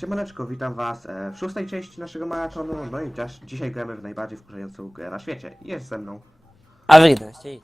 Siemaneczko, witam was e, w szóstej części naszego maratonu. No i dziś, dzisiaj gramy w najbardziej wkurzającą grę na świecie. Jest ze mną. A wy 11x.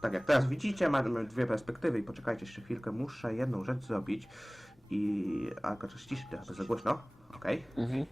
Tak jak teraz widzicie, mamy dwie perspektywy i poczekajcie jeszcze chwilkę, muszę jedną rzecz zrobić. I... A, tylko ściszy trochę, za głośno. Okej. Mhm.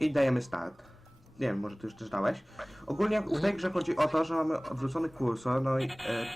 I dajemy start. Nie wiem, może ty już też dałeś. Ogólnie w tej grze chodzi o to, że mamy odwrócony kursor, no i e,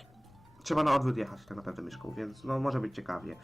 trzeba na odwrót jechać tak naprawdę myszką, więc no może być ciekawie.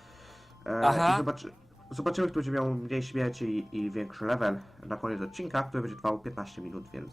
E. I zobaczy, zobaczymy, kto będzie miał mniej śmierci i, i większy level na koniec odcinka, który będzie trwał 15 minut, więc...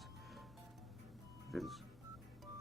Więc...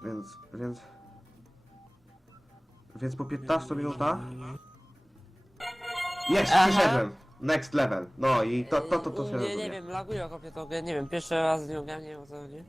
Więc... Więc... Więc po 15 minutach... Jest, Aha. przyszedłem! Next level. No i to, to, to, to się Nie, rozumie. nie wiem, laguję kopię tą grę, nie wiem, pierwszy raz z nią gram, nie wiem o co chodzi.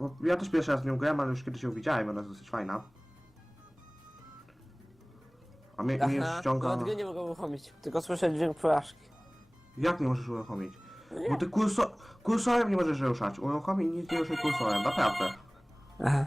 Bo Ja też pierwszy raz w nią grałem, ale już kiedyś ją widziałem, ona jest dosyć fajna. A mnie, mnie już Aha, ściąga... no gry nie mogę uruchomić, tylko słyszę dźwięk porażki. Jak nie możesz uruchomić? No Bo ty kurso... kursorem nie możesz ruszać. Uruchomić nic nie ruszaj kursorem, naprawdę. Aha.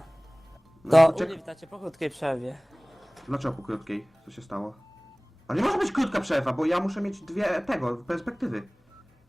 No To i czek- u mnie witacie po krótkiej przerwie. Dlaczego po krótkiej? Co się stało? A nie może być krótka przerwa, bo ja muszę mieć dwie tego, perspektywy.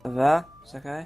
Dobra, czekaj.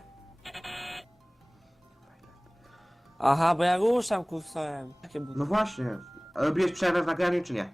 Aha, bo ja ruszam kursorem. Buty? No właśnie. A Robiłeś przerwę w nagraniu, czy nie?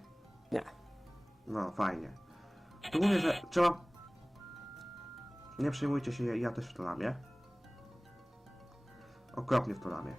Nie. No, fajnie. Tu mówię, że trzeba... Nie przejmujcie się, ja też w to lamię. Okropnie w to lamię.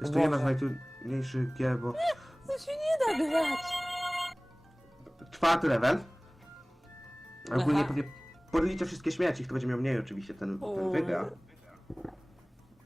Jest to jedna z najtrudniejszych gier, bo... To się nie da grać. Czwarty level. Ogólnie Aha. pewnie podliczę wszystkie śmierci, kto będzie miał mniej oczywiście, ten, ten wygra.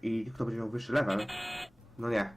I kto będzie miał wyższy level. No nie.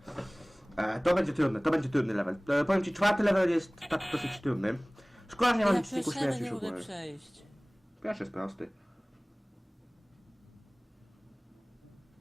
E, to będzie trudny, to będzie trudny level. E, powiem ci, czwarty level jest tak dosyć trudny. Szkoda, że nie ma Ja liczniku przeszedłem, śmierci nie w mogę ogóle. przejść. Pierwszy jest prosty.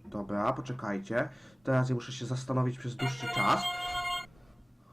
Dobra, poczekajcie. Teraz ja muszę się zastanowić przez dłuższy czas.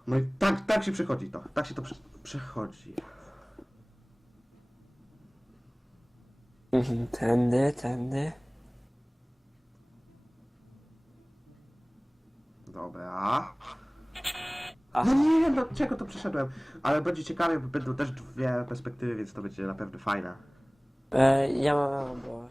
No i tak, tak się przechodzi to. Tak się to prze przechodzi. Mhm, Tędy, tędy. Dobra. Aha. No nie wiem, dlaczego to przeszedłem. Ale będzie ciekawie, bo będą też dwie perspektywy, więc to będzie naprawdę fajne. E, ja mam, Boże.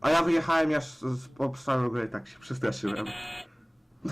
A ja wyjechałem aż z, z obszaru gry, tak się przestraszyłem.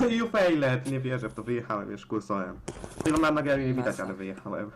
No i failet, nie wierzę w to, wyjechałem już kursorem. Tego na nagraniu nie widać, ale wyjechałem.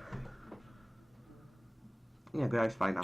Nie, gra jest fajna.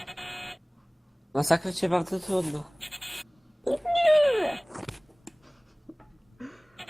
Masakra cię bardzo trudno.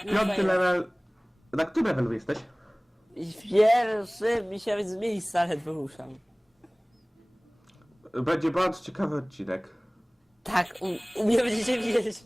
Piąty level... Na którym levelu jesteś? I pierwszy mi się z miejsca ledwo ruszam. Będzie bardzo ciekawy odcinek. Tak, u, u mnie będziecie widzieć.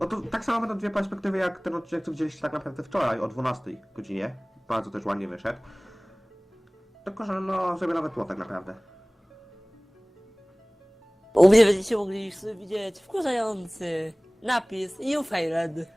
No to tak samo będą dwie perspektywy jak ten odcinek, co widzieliście tak naprawdę wczoraj o 12 godzinie. Bardzo też ładnie wyszedł. Tylko, że no, zrobię nawet tło tak naprawdę. U mnie będziecie mogli sobie widzieć wkurzający napis You failed.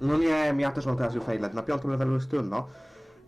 No nie wiem, ja też mam teraz failet. Na piątym levelu jest trudno.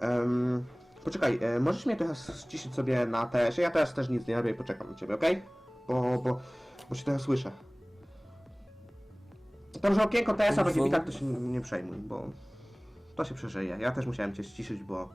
Um, poczekaj, e, możesz mnie teraz ściszyć sobie na TS? Ja teraz też nic nie robię i poczekam na ciebie, okej? Bo, bo, bo się teraz słyszę. To, że okienko TS-a mi tak, to się nie, nie przejmuj, bo to się przeżyje. Ja też musiałem cię ściszyć, bo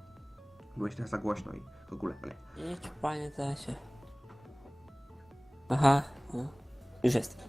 byłeś teraz za głośno i w ogóle, no nie. Idź panie się. Aha, no. już jest.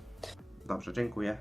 Dobrze, dziękuję.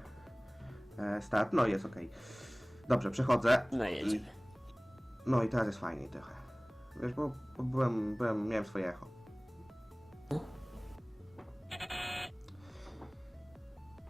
E, start, no jest okej. Dobrze, przechodzę. No i jedziemy. No i teraz jest fajniej trochę. Wiesz, bo, bo byłem, byłem, miałem swoje echo.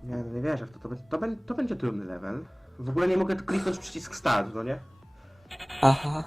Nie, no nie wierzę w to, to, be- to, to będzie trudny level. W ogóle nie mogę kliknąć przycisk start, no nie? Aha.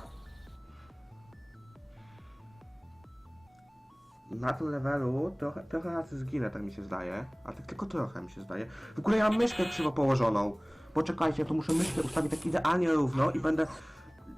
Na tym levelu trochę, trochę razy zginę, tak mi się zdaje. A tak tylko trochę mi się zdaje. W ogóle ja mam myszkę krzywo położoną. Poczekajcie, to muszę myszkę ustawić tak idealnie równo i będę...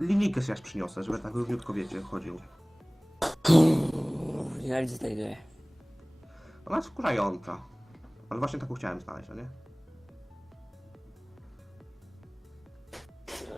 Linijkę sobie aż przyniosę, żeby tak równiutko, wiecie, chodził. Nienawidzę tej gry. Ona jest wkurzająca. Ale właśnie taką chciałem znaleźć, no nie?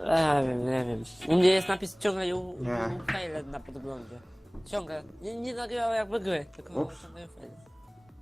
Nie wiem, nie wiem. U mnie jest napis ciągle You, Nie. failed na podglądzie. ciągle. Nie, nie nagrywał jakby gry, tylko Ups. ciągle fail.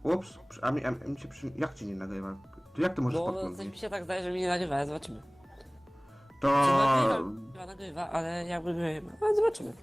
Ups, przy- a mi, a mi się przy... Jak ci nie nagrywa? To jak ty możesz Bo coś mi się tak zdaje, że mi nie nagrywa, ale zobaczymy. To... Czy nagrywa? Chyba nagrywa, ale jakby gry. Ale zobaczymy.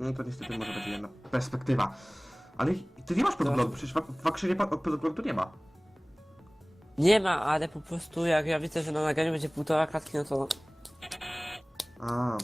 No to niestety może będzie jedna perspektywa. Ale ty nie masz podglądu, przecież w, w akrzynie podglądu nie ma. Nie ma, ale po prostu jak ja widzę, że na nagraniu będzie półtora klatki, no to... A.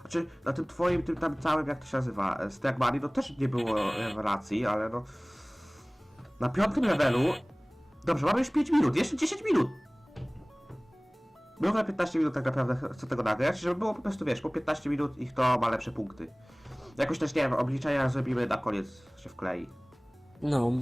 Znaczy, na tym twoim, tym tam całym, jak to się nazywa, e, Stack Money, to też nie było rewelacji, ale no... Na piątym levelu... Dobrze, mamy już 5 minut, jeszcze 10 minut! Było na 15 minut tak naprawdę chcę tego nagrać, żeby było po prostu, wiesz, po 15 minut ich to ma lepsze punkty. Jakoś też, nie wiem, obliczenia zrobimy na koniec, się wklei. No.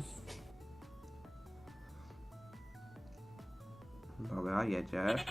Dobra, jedziesz.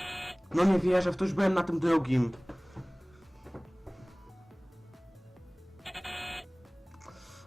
No nie wierzę, w to już byłem na tym drugim.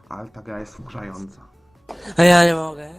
Ale ta gra jest wkurzająca. A ja nie mogę.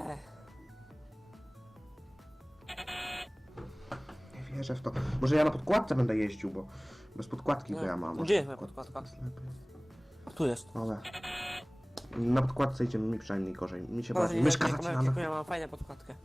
Nie wierzę w to. Może ja na podkładce będę jeździł, bo bez podkładki gra mam. Gdzie jest moja podkładka? Tu jest. Dobra. Na podkładce idzie mi przynajmniej gorzej. Mi się bardziej. Myszka zacinana. Ja mam fajną podkładkę.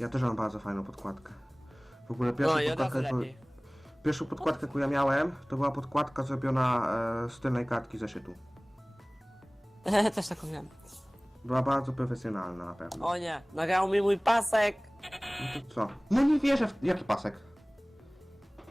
Ja też mam bardzo fajną podkładkę. W ogóle pierwszą No i od razu podkładkę, jaką- lepiej. pierwszą podkładkę, jaką ja miałem, to była podkładka zrobiona e, z tylnej kartki zeszytu. Też taką miałem. Była bardzo profesjonalna na pewno. O nie, nagrał mi mój pasek! No to co? No nie wierzę w... Jaki pasek?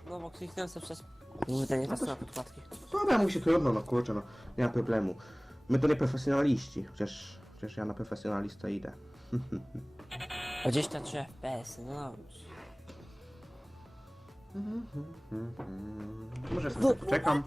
No bo kliknąłem sobie przez... Kurde, nie pasuje na podkładki. Dobra, mu się trudno, no kurczę, no. Nie ma problemu. My to nie profesjonaliści, chociaż... Chociaż ja na profesjonalistę idę. 23 FPS, no dobrze. Może sobie poczekam.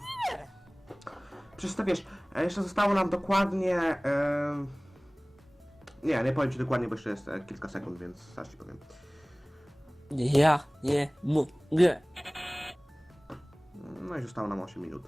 Przecież to wiesz, e, jeszcze zostało nam dokładnie... em, Nie, nie powiem ci dokładnie, bo jeszcze jest e, kilka sekund, więc zaraz ci powiem. Ja nie mogę. No i zostało nam 8 minut.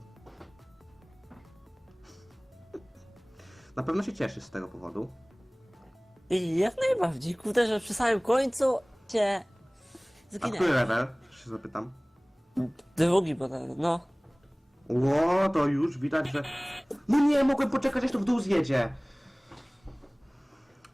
Na pewno się cieszysz z tego powodu. I jak najbardziej, kurde, że przy samym końcu cię A który zginęłem. level? Się zapytam. Drugi, bo ten, no. Ło, to już widać, że... No nie, mogłem poczekać, aż to w dół zjedzie.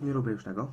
Nie lubię już tego.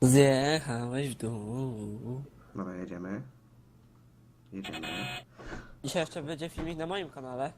Zjechałeś w dół. Dobra, jedziemy. Dzisiaj jeszcze będzie filmik na moim kanale.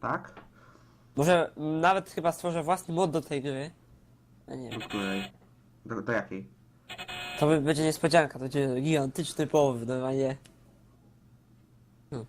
Tak? Może nawet chyba stworzę własny mod do tej gry. Ja nie wiem. Do której? Do, do jakiej? To by- będzie niespodzianka, to będzie gigantyczny połowy, normalnie. No,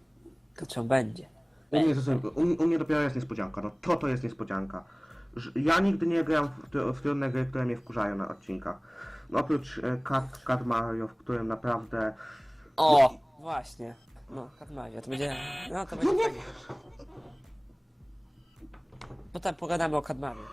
to będzie? U mnie, u, u mnie dopiero jest niespodzianka. No to to jest niespodzianka. Ż- Ja nigdy nie gram w, ty- w trudne gry, które mnie wkurzają na odcinkach. No oprócz e, Cat, Cat Mario, w którym naprawdę... O! Właśnie. No, Kadmaria, to będzie... No, to będzie nie. fajnie. Potem pogadamy o Kadmarii.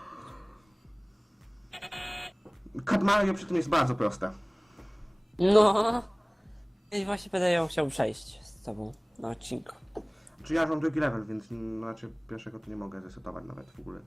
Cat Mario przy tym jest bardzo proste. No. I właśnie będę ją chciał przejść z tobą na odcinku. Czy ja mam drugi level, więc znaczy pierwszego to nie mogę zresetować nawet w ogóle.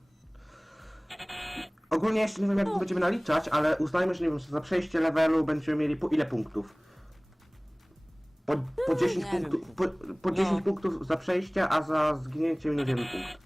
Ogólnie jeszcze nie wiem jak będziemy naliczać, ale uznajmy, że nie wiem, za przejście levelu będziemy mieli po ile punktów? Po, po 10 nie punktów, po, po 10 No. punktów za przejście, a za zginięcie minus 1 punkt.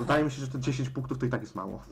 Wydaje mi się, że te 10 punktów to i tak jest mało.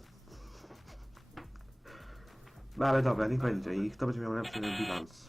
No ale dobra, niech będzie i kto będzie miał lepszy bilans.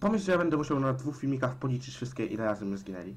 Pomyśl, że ja będę musiał na dwóch filmikach policzyć wszystkie ile razy my zginęli.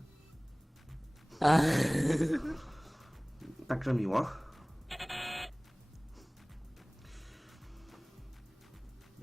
Także miło.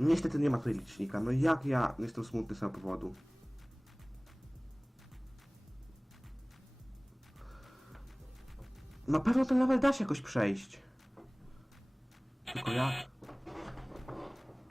Niestety nie ma tutaj licznika. No jak ja jestem smutny z tego powodu. Na pewno ten level da się jakoś przejść. Tylko jak?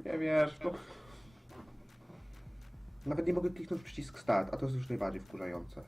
Nie wiesz, no... Nawet nie mogę kliknąć przycisk start, a to jest już najbardziej wkurzające.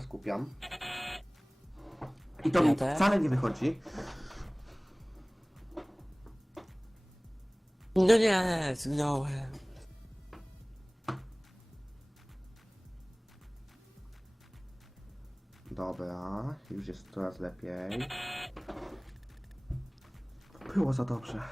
teraz kupiam. I to mi wcale nie wychodzi. No nie, zgnąłem. Dobra, już jest coraz lepiej. Było za dobrze.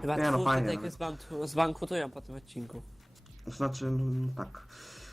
Chyba Nie, no, fajnie, z, banku, z banku po tym odcinku. Znaczy, no, tak.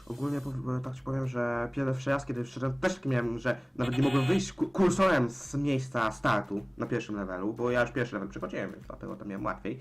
Ogólnie tak ci powiem, że pierwszy raz, kiedy wszedłem, też miałem, że nawet nie mogłem wyjść ku- kursorem z miejsca startu na pierwszym levelu, bo ja już pierwszy level przechodziłem, więc dlatego to miałem łatwiej.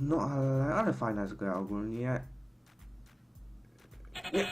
No ale, ale fajna jest gra ogólnie. Nie,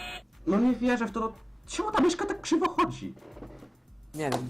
no nie wierzę w to, no, czemu ta myszka tak krzywo chodzi? Nie wiem.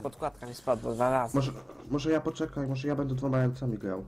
Podkładka mi spadła dwa razy. Może, może ja poczekaj, może ja będę dwoma ręcami grał.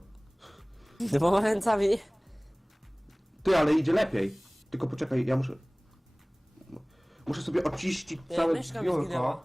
Dwoma ręcami. Ty, ale idzie lepiej. Tylko poczekaj, ja muszę... Muszę sobie oczyścić całe myszka mi biurko.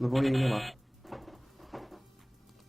No bo jej nie ma.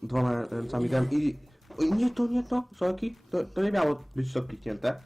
Dwoma ręcami grałem i... Oj, nie to, nie to, sorki. To, to nie miało być to kliknięte.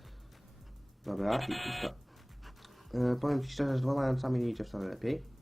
Dobra, i i to. Yy, powiem ci szczerze, że dwoma ręcami nie idzie wcale lepiej.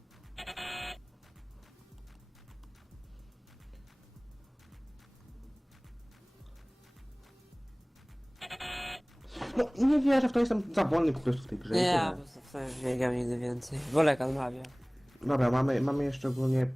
Wierzę w to, jestem za wolny po prostu w tej grze. Nie, ja po prostu nie biegam nigdy więcej. Wolek odmawia. Dobra, mamy, mamy jeszcze ogólnie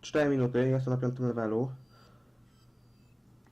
4 minuty, jestem na piątym levelu.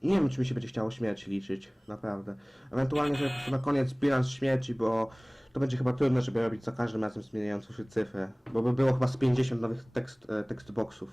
Nie wiem, czy mi się będzie chciało śmierć liczyć, naprawdę. Ewentualnie sobie po prostu na koniec bilans śmierci, bo to będzie chyba trudne, żeby robić za każdym razem zmieniającą się cyfrę. Bo by było chyba z 50 nowych tekst, e, tekstboxów.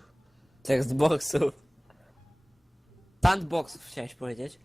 Tekst boxów. Sandboxów chciałeś powiedzieć?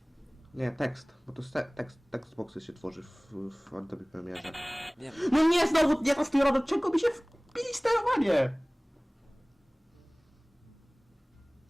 Nie, tekst, bo to te, tekst, tekstboxy się tworzy w, w Adobe Premierze. Nie No nie, znowu nie to sterowane, czego mi się wbili sterowanie?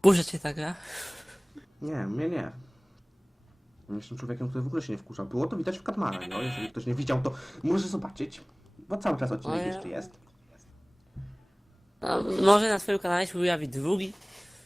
Kurze cię ta gra? Nie, mnie nie. Jestem człowiekiem, który w ogóle się nie wkurza. Było to widać w Katmana, no. Jeżeli ktoś nie widział, to może zobaczyć. Bo cały czas odcinek Ojej. jeszcze jest. A może na swoim kanale się pojawi drugi,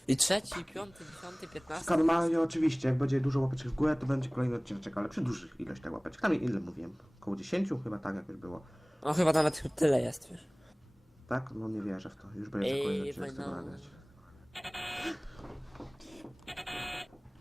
i trzeci, piąty, dziesiąty, piętnasty. Katmanie oczywiście, jak będzie dużo łapeczek w górę, to będzie kolejny odcinek, ale przy dużych ilościach łapeczek. Tam ile mówiłem? Około 10? Chyba tak jakoś było. No chyba nawet tyle jest, wiesz. Tak? No nie wierzę w to. Już będzie Ej, kolejny odcinek z tego nagrać.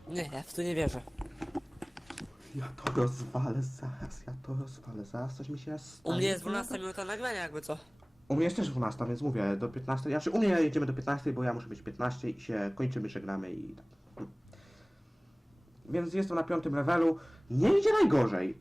Nie, ja w to nie wierzę. Ja to rozwalę zaraz, ja to rozwalę zaraz, coś mi się U stanie. mnie jest 12 minuta nagrania jakby co. U mnie jest też 12, więc mówię, do 15. Znaczy u mnie jedziemy do 15, bo ja muszę być 15 i się kończymy, żegnamy i tak. Mm. Więc jestem na piątym levelu. Nie idzie najgorzej.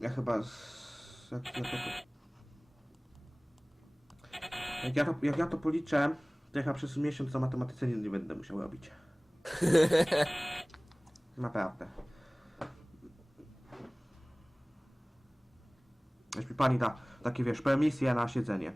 Ja chyba. Z... Jak, jak, ja to... Jak, ja to, jak ja to policzę, to ja chyba przez miesiąc za matematyce nie, nie będę musiał robić. Naprawdę. Jeśli mi pani da takie wiesz, permisje na siedzenie.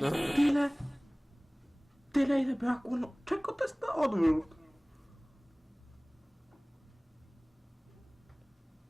No. Tyle. Tyle ile brakło. No czego to jest na odwrót?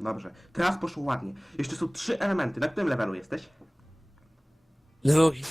Dobrze, teraz poszło ładnie. Jeszcze są trzy elementy. Na którym levelu jesteś? Drugi.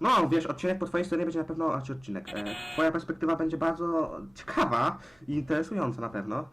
No, wiesz, odcinek po twojej stronie będzie na pewno, znaczy odcinek, e, twoja perspektywa będzie bardzo ciekawa i interesująca na pewno.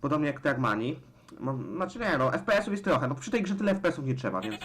Podobnie jak Termani. No, znaczy nie, no, FPS-ów jest trochę, no przy tej grze tyle FPS-ów nie trzeba, więc...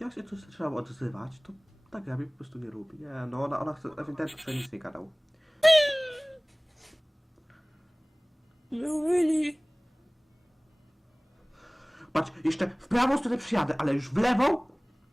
Jak ja się tu zaczynam odzywać, to ta gra mnie po prostu nie lubi. Nie, no ona, ona chce, ewidentnie chce nic nie gadał. No really? Patrz, jeszcze w prawą stronę przyjadę, ale już w lewą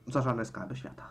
za żadne skarby świata.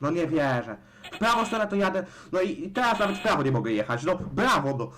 No nie wierzę. W prawą stronę to jadę, no i, i teraz nawet w prawo nie mogę jechać, no brawo, no.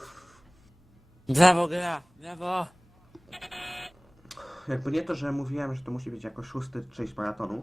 Brawo gra, brawo. Jakby nie to, że mówiłem, że to musi być jako szósty część maratonu,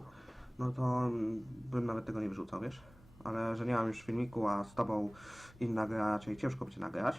no to mm, bym nawet tego nie wrzucał, wiesz? Ale że nie mam już filmiku, a z tobą inna gra raczej ciężko będzie nagrać.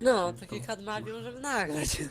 No, taki kad Mavi możemy nagrać.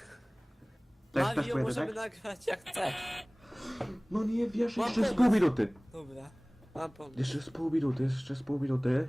To jest też Mavi możemy pojedynek? nagrać jak chcesz. No nie wiesz, Mam jeszcze z pomysł. pół minuty. Dobra, mam pomysł. Jeszcze z pół minuty, jeszcze z pół minuty.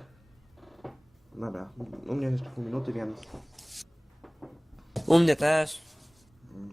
Dobra, u mnie jeszcze pół minuty, więc, U mnie też.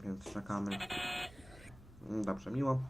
więc czekamy. Mm, Dobrze, miło.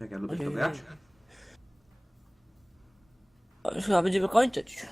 Jak ja lubię w to Ojej. grać. O, Już chyba będziemy kończyć.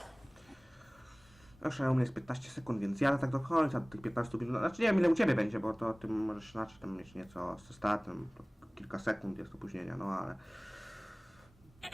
Zawsze u mnie jest 15 sekund, więc jadę tak do końca, do tych 15 minut. Znaczy nie wiem ile u Ciebie będzie, bo to o tym możesz inaczej tam mieć nieco ze startem, to kilka sekund jest opóźnienia, no ale...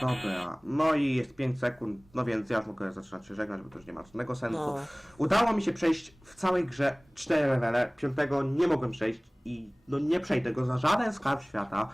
Dobra, no i jest 5 sekund, no więc ja już mogę zaczynać się żegnać, bo to już nie ma żadnego sensu. No. Udało mi się przejść w całej grze 4 levele, piątego nie mogłem przejść i no nie przejdę go za żaden skarb świata.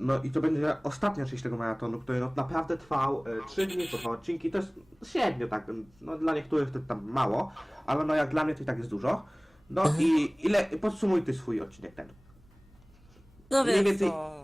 No i to będzie ostatnia część tego maratonu, który no naprawdę trwał e, 3 dni, to dwa odcinki, to jest średnio tak, no dla niektórych to tam mało, ale no jak dla mnie to i tak jest dużo. No i ile, podsumuj ty swój odcinek ten. No Mniej więc więcej- to...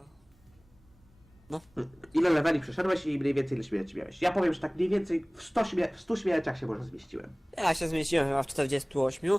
Ile leveli przeszedłeś i mniej więcej ile śmierci miałeś. Ja powiem, że tak mniej więcej w 100, śmie- w 100 śmierciach się może zmieściłem. Ja się zmieściłem chyba w 48.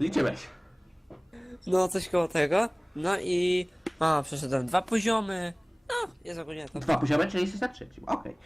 Liczyłeś. No, coś koło tego. No i... A, przeszedłem dwa poziomy. No, jest ogólnie to. Dwa poziomy, czyli jesteś na trzecim. Okej.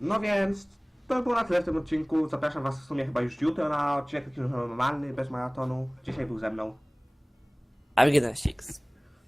No więc to było na tyle w tym odcinku. Zapraszam Was w sumie chyba już jutro na odcinek taki normalny, bez maratonu. Dzisiaj był ze mną. Algenaściks.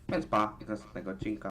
Więc pa, do następnego odcinka.